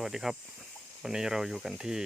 สวัสดีครับ วันนี้เราอยู่กันที่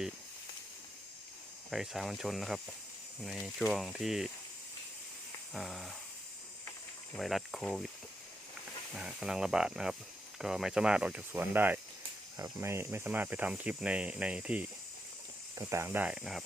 ไปสามัญชนนะครับ ในช่วงที่ไวรัสโควิดนะฮะกำลังระบาดนะครับ ก็ไม่สามารถออกจากสวนได้ครับไม่ไม่สามารถไปทำคลิปในในที่ต่างๆได้นะครับ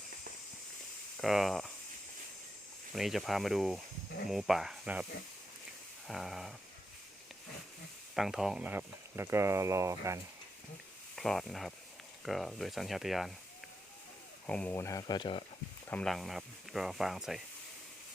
ก็วันนี้จะพามาดูหมูป่านะครับตั้งท้องนะครับ แล้วก็รอการ คลอดนะครับ ก็โดยสัญชาตญาณของหมูนะฮะก็จะทำรังนะครับ ก็ฟางใส่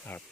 นะครับ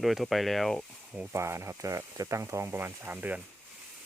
โดยทั่วไปแล้วหมูป่านะครับ จะจะตั้งท้องประมาณสามเดือน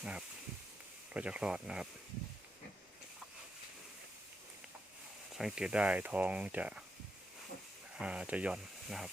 นะครับ ก็จะคลอดนะครับ สังเกตได้ท้องจะจะหย่อนนะครับ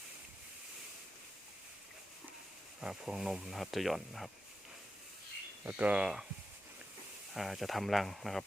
พวงนมนะครับจะหย่อนนะครับ แล้วก็จะทำรังนะครับ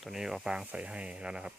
ตัวนี้ก็ฟางใส่ให้แล้วนะครับ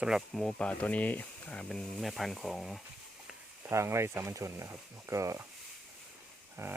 สำหรับหมูป่าตัวนี้เป็นแม่พันธุ์ของทางไร่สามัญชนนะครับ ก็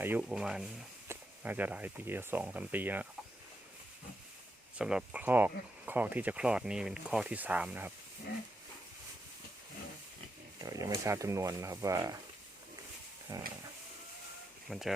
อายุประมาณน่าจะหลายปีสองสามปีนะสำหรับคลอกคลอกที่จะคลอดนี่เป็นคลอกที่สามนะครับยังไม่ทราบจำนวนนะครับว่า มันจะ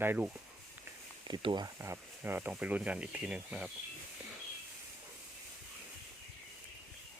ได้ลูกกี่ตัวนะครับก็ต้องไปลุ้นกันอีกทีหนึ่งนะครับ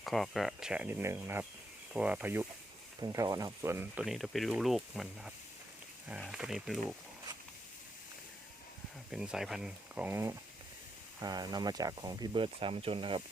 ข้อก็แฉะนิดนึงนะครับ เพราะว่าพายุเพิ่งเข้านะครับ ส่วนตัวนี้จะไปดูลูกมันนะครับอ่าตัวนี้เป็นลูก เป็นสายพันธุ์ของอ่านำมาจากของพี่เบิร์ดสามชนนะครับ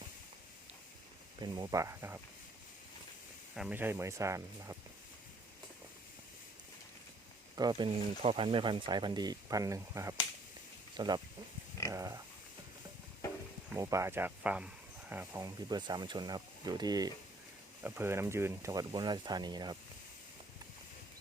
เป็นหมูป่านะครับอ่าไม่ใช่เหมยซานนะครับ ก็เป็นพ่อพันธุ์แม่พันธุ์สายพันธุ์ดีพันธุ์หนึ่งนะครับสำหรับหมูป่าจากฟาร์มอของพี่เบิร์ดสามัญชนนะครับ อยู่ที่อำเภอน้ำยืนจังหวัดอุบลราชธานีนะครับ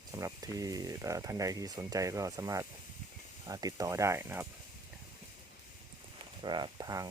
สำหรับที่ท่านใดที่สนใจก็สามารถติดต่อได้นะครับทาง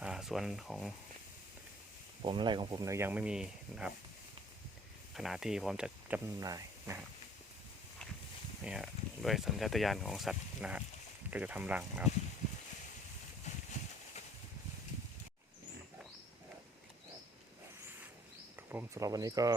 อ่าสวนของผมไรของผมเนี่ยยังไม่มีนะครับขนาดที่พร้อมจะจำหน่ายนะครับ นี่ฮะด้วยสัญชาตญาณของสัตว์นะฮะก็จะทำรังครับ ครับผมสำหรับวันนี้ก็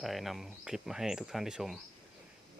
ได้นำคลิปมาให้ทุกท่านได้ชม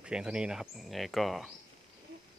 เพียงเท่านี้นะครับยังไงก็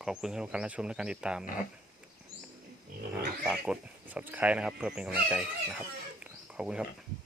ขอบคุณสำหรับการรับชมและการติดตามนะครับฝากกด subscribe นะครับ เพื่อเป็นกำลังใจนะครับ ขอบคุณครับ